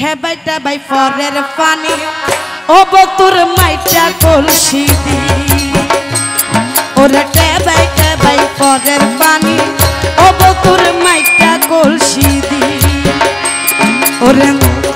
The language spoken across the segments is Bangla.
ঠেবাই ঠেবাই পরের পানি ও বতুর মাইটা কলসি দি। ওরে টেবাই টেবাই পরের পানি ও বতুর মাইটা কলসি দি। ওরে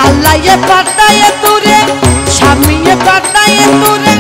আল্লাহ পাতায় তুরে, স্বামীয়ে পাতায় তুরে।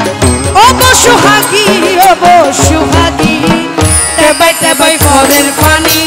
ও বসুহাগি ও বসুহাগি টেবাই টেবাই পরের পানি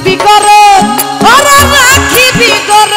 রাখিবি কর ওরে রাখিবি কর।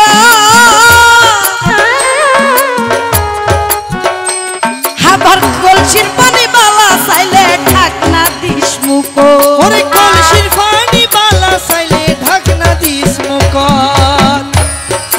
হাবার কলসির পানি বালা চাইলে ঢাকনা দিস মুকো ওরে কলসির ফানি বালা সাইলে ঢাকনা দিস মুকত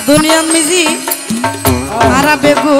দুনিয়া মিজি মারা বেগু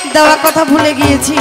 আল্লাহকে দেওয়া কথা ভুলে গিয়েছি।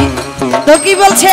তো কি বলছে?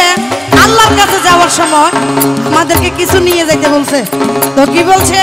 আল্লাহর কাছে যাওয়ার সময় আমাদেরকে কিছু নিয়ে যাইতে বলছে। তো কি বলছে?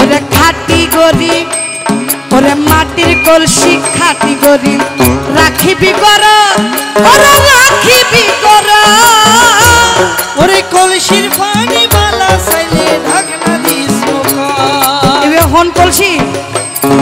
ওরে খাটি গরিব ওরে মাটির কলসি খাটি গরিব রাখিবি কর ওরে রাখিবি কর ওরে কলসির ফানি বালা সাইলে ঢাকনা দিস মুকত এবার হন কলসি।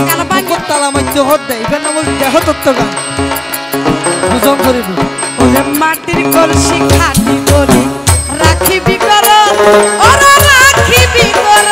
কেন তালা মধ্য হত দেয় এখানে বলতে দেহ তত্ত্ব গান। বুঝন করিব ওরে মাটির কলসি খাটি বলি রাখিবি কর রাখিবি কর।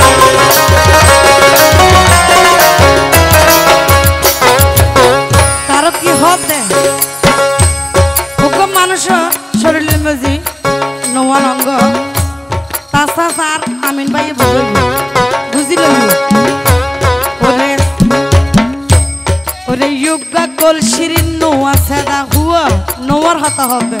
ওরে ইয়োগা কলসির নোয়া সেদা হুয়া, নোয়ার হাত হবে।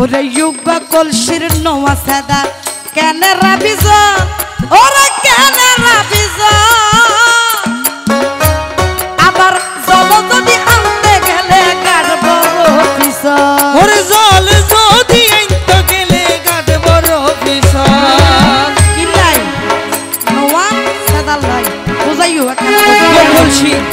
ওরে ইয়োগা কলসির নোয়া সেদা, কেন রাবিজ? ওরে কেন রাবিজ?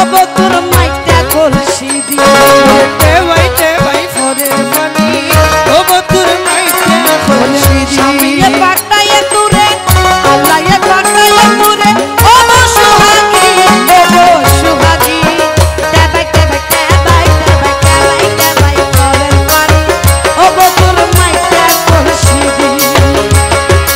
অবতুর মাইটা কলসি দিয়ে।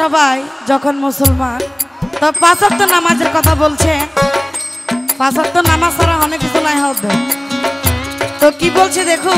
সবাই যখন মুসলমান, তো পাঁচাত্তর নামাজের কথা বলছে। পাঁচাত্তর নামাজ ছাড়া অনেক কিছু হবে। তো কি বলছে দেখো?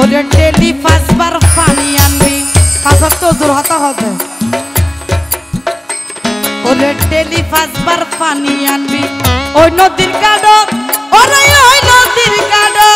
ওরে ডেলি পাঁচবার পানি আনবি পাঁচাত্তর দূর হবে। ওরে ডেলি পাঁচবার পানি আনবি। ওই নদীর কাডো, ওরে ওই নদীর কাডো।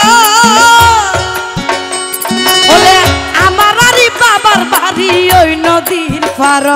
পার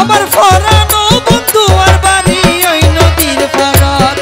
আমার ফরানো বন্ধু আর বাড়ি ওই নদীর পাড়ার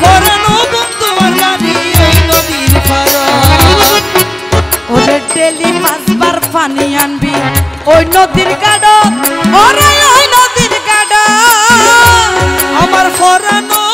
ফরানো বন্ধু আর বাড়ি ওই নদীর পাড়ার ওরে ডেলি পাঁচবার পানি আনবি ওই নদীর কাডো ওরে ওই নদীর কাডো আমার ফরানো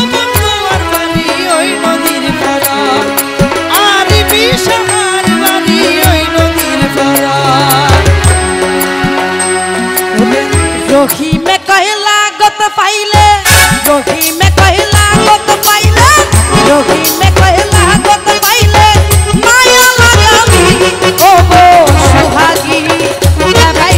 পাইলে রহিমে